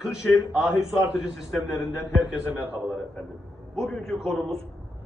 Kırşehir ahil su artıcı sistemlerinden herkese merhabalar efendim. Bugünkü konumuz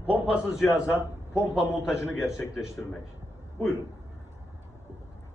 pompasız cihaza pompa montajını gerçekleştirmek. Buyurun.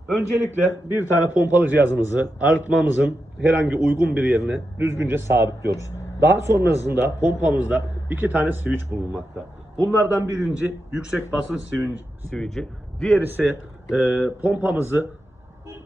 Öncelikle bir tane pompalı cihazımızı arıtmamızın herhangi uygun bir yerine düzgünce sabitliyoruz. Daha sonrasında pompamızda iki tane switch bulunmakta. Bunlardan birinci yüksek basınç switch- switch'i, diğer ise e, pompamızı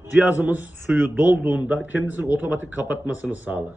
cihazımız suyu dolduğunda kendisini otomatik kapatmasını sağlar.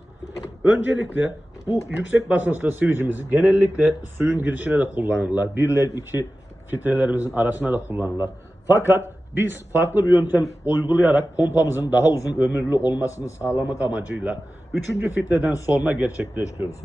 Öncelikle bu yüksek basınçlı switch'imizi genellikle suyun girişine de kullanırlar. 1 ile 2 filtrelerimizin arasına da kullanırlar. Fakat biz farklı bir yöntem uygulayarak pompamızın daha uzun ömürlü olmasını sağlamak amacıyla 3. filtreden sonra gerçekleştiriyoruz.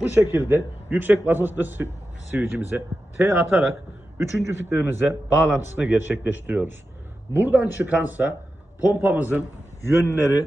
Bu şekilde yüksek basınçlı switch'imize T atarak 3. filtremize bağlantısını gerçekleştiriyoruz. Buradan çıkansa pompamızın yönleri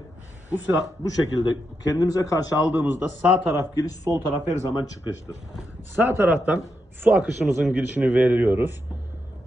bu bu şekilde kendimize karşı aldığımızda sağ taraf giriş, sol taraf her zaman çıkıştır. Sağ taraftan su akışımızın girişini veriyoruz.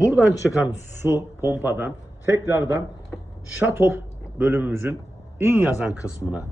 Buradan çıkan su pompadan tekrardan shut-off bölümümüzün in yazan kısmına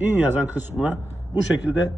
in yazan kısmına bu şekilde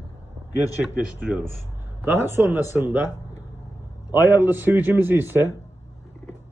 gerçekleştiriyoruz. Daha sonrasında ayarlı switch'imizi ise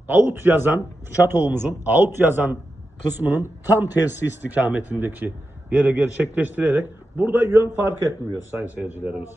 out yazan shut-off'umuzun out yazan kısmının tam tersi istikametindeki yere gerçekleştirerek burada yön fark etmiyor sayın seyircilerimiz.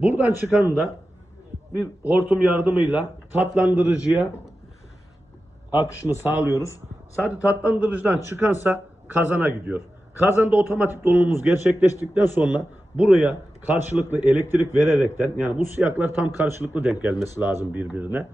Buradan çıkan da bir hortum yardımıyla tatlandırıcıya akışını sağlıyoruz. Sadece tatlandırıcıdan çıkansa kazana gidiyor. Kazanda otomatik dolumumuz gerçekleştikten sonra buraya karşılıklı elektrik vererekten yani bu siyaklar tam karşılıklı denk gelmesi lazım birbirine.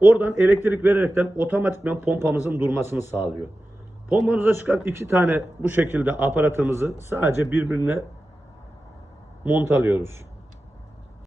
Oradan elektrik vererekten otomatikman pompamızın durmasını sağlıyor. Pompamıza çıkan iki tane bu şekilde aparatımızı sadece birbirine montalıyoruz.